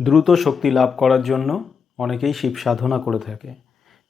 দ্রুত শক্তি লাভ করার জন্য অনেকেই শিব সাধনা করে থাকে।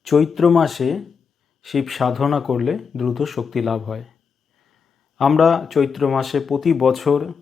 চৈত্র মাসে শিব সাধনা করলে দ্রুত শক্তি লাভ হয়। আমরা চৈত্র মাসে প্রতি বছর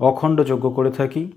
অখণ্ড যজ্ঞ করে থাকি।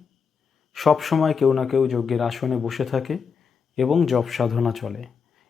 সব সময় কেউ না কেউ যজ্ঞের আসনে বসে থাকে এবং জপ সাধনা চলে।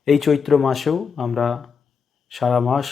এই চৈত্র মাসেও আমরা সারা মাস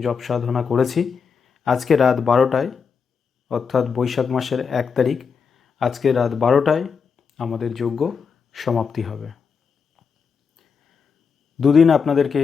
জপ সাধনা করেছি। আজকে রাত বারোটায়, অর্থাৎ বৈশাখ মাসের এক তারিখ, আজকে রাত বারোটায় আমাদের যজ্ঞ সমাপ্তি হবে। দুদিন আপনাদেরকে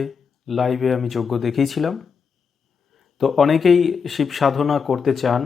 লাইভে আমি যজ্ঞ দেখিয়েছিলাম। তো অনেকেই শিব সাধনা করতে চান।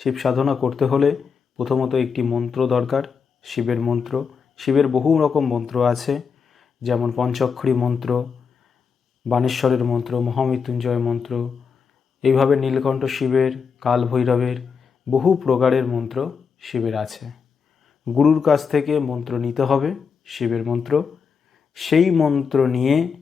শিব সাধনা করতে হলে প্রথমত একটি মন্ত্র দরকার, শিবের মন্ত্র। শিবের বহু রকম মন্ত্র আছে, যেমন পঞ্চক্ষরী মন্ত্র, বানেশ্বরের মন্ত্র, মহামৃত্যুঞ্জয় মন্ত্র, এইভাবে নীলকণ্ঠ শিবের কাল ভৈরবের বহু প্রকারের মন্ত্র শিবের আছে। গুরুর কাছ থেকে মন্ত্র নিতে হবে, শিবের মন্ত্র। সেই মন্ত্র নিয়ে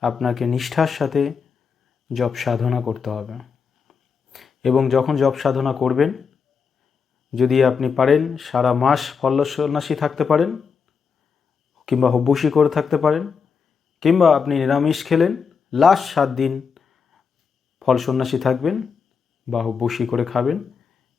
আপনাকে নিষ্ঠার সাথে জপ সাধনা করতে হবে। এবং যখন জপ সাধনা করবেন, যদি আপনি পারেন, সারা মাস ফল সন্ন্যাসী থাকতে পারেন, কিংবা হব্বসি করে থাকতে পারেন, কিংবা আপনি নিরামিষ খেলেন, লাস্ট সাত দিন ফল সন্ন্যাসী থাকবেন বা বসি করে খাবেন,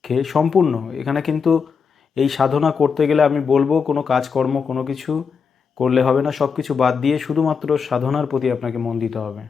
খেয়ে সম্পূর্ণ। এখানে কিন্তু এই সাধনা করতে গেলে আমি বলব, কোনো কাজকর্ম, কোনো কিছু করলে হবে না। সব কিছু বাদ দিয়ে শুধুমাত্র সাধনার প্রতি আপনাকে মন দিতে হবে।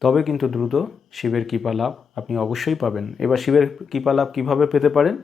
তবে কিন্তু দ্রুত শিবের কৃপা লাভ আপনি অবশ্যই পাবেন। এবার শিবের কৃপা লাভ কীভাবে পেতে পারেন?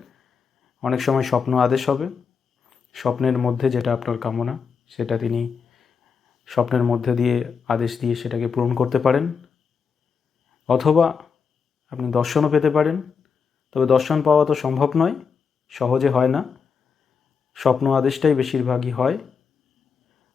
অনেক সময় স্বপ্ন আদেশ হবে। স্বপ্নের মধ্যে যেটা আপনার কামনা, সেটা তিনি স্বপ্নের মধ্যে দিয়ে, আদেশ দিয়ে সেটাকে পূরণ করতে পারেন। অথবা আপনি দর্শনও পেতে পারেন। তবে দর্শন পাওয়া তো সম্ভব নয়। সহজে হয় না। স্বপ্ন আদেশটাই বেশিরভাগই হয়।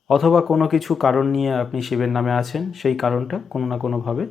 অথবা কোনো কিছু কারণ নিয়ে আপনি শিবের নামে আছেন, সেই কারণটা কোনো না কোনোভাবে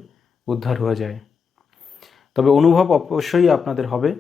উদ্ধার হয়ে যায়। তবে অনুভব অবশ্যই আপনাদের হবে।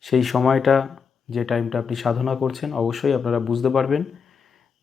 সেই সময়টা, যে টাইমটা আপনি সাধনা করছেন, অবশ্যই আপনারা বুঝতে পারবেন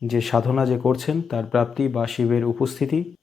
যে সাধনা যে করছেন, তার প্রাপ্তি বা শিবের উপস্থিতি।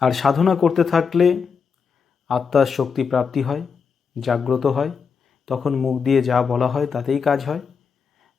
আর সাধনা করতে থাকলে আত্মার শক্তি প্রাপ্তি হয়, জাগ্রত হয়। তখন মুখ দিয়ে যা বলা হয় তাতেই কাজ হয়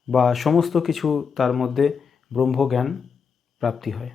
বা সমস্ত কিছু তার মধ্যে ব্রহ্মজ্ঞান প্রাপ্তি হয়।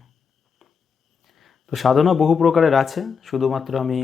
তো সাধনা বহু প্রকারের আছে, শুধুমাত্র আমি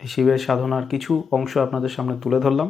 শিবের সাধনার কিছু অংশ আপনাদের সামনে তুলে ধরলাম,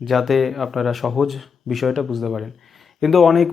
যাতে আপনারা সহজ বিষয়টা বুঝতে পারেন। কিন্তু অনেক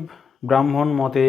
ব্রাহ্মণ মতে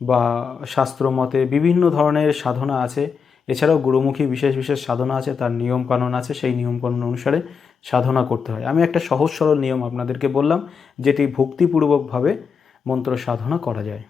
বা শাস্ত্র মতে বিভিন্ন ধরনের সাধনা আছে এছাড়াও গুরুমুখী বিশেষ বিশেষ সাধনা আছে, তার নিয়মকানুন আছে, সেই নিয়মকানুন অনুসারে সাধনা করতে হয়। আমি একটা সহজ সরল নিয়ম আপনাদেরকে বললাম, যেটি ভক্তিপূর্বকভাবে মন্ত্র সাধনা করা যায়।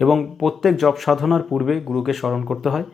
এবং প্রত্যেক জপ সাধনার পূর্বে গুরুকে স্মরণ করতে হয়,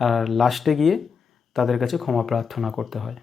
আর লাস্টে গিয়ে তাদের কাছে ক্ষমা প্রার্থনা করতে হয়।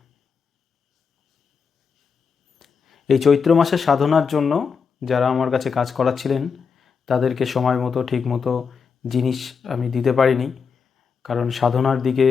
এই চৈত্র মাসের সাধনার জন্য যারা আমার কাছে কাজ করাচ্ছিলেন, তাদেরকে সময় মতো, ঠিক মতো জিনিস আমি দিতে পারিনি। কারণ সাধনার দিকে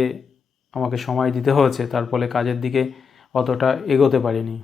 আমাকে সময় দিতে হয়েছে, তার ফলে কাজের দিকে অতটা এগোতে পারিনি।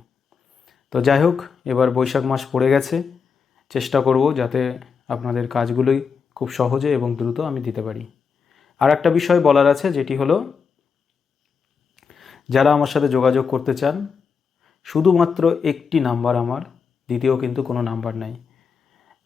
তো যাই হোক, এবার বৈশাখ মাস পড়ে গেছে, চেষ্টা করব যাতে আপনাদের কাজগুলোই খুব সহজে এবং দ্রুত আমি দিতে পারি। আর একটা বিষয় বলার আছে, যেটি হলো, যারা আমার সাথে যোগাযোগ করতে চান, শুধুমাত্র একটি নাম্বার আমার, দ্বিতীয় কিন্তু কোনো নাম্বার নাই।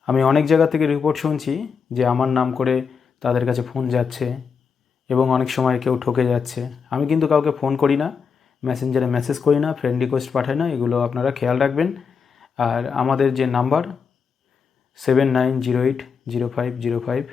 আমি অনেক জায়গা থেকে রিপোর্ট শুনছি যে আমার নাম করে তাদের কাছে ফোন যাচ্ছে এবং অনেক সময় কেউ ঠকে যাচ্ছে। আমি কিন্তু কাউকে ফোন করি না, মেসেঞ্জারে মেসেজ করি না, ফ্রেন্ড রিকোয়েস্ট পাঠাই না, এগুলো আপনারা খেয়াল রাখবেন। আর আমাদের যে number, seven nine zero eight zero five zero five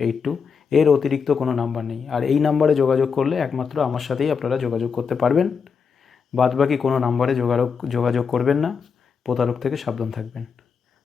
eight two, এর অতিরিক্ত কোনো নাম্বার নেই। আর এই নাম্বারে যোগাযোগ করলে একমাত্র আমার সাথেই আপনারা যোগাযোগ করতে পারবেন। বাদবাকি কোনো নাম্বারে যোগাযোগ যোগাযোগ করবেন না। প্রতারক থেকে সাবধান থাকবেন।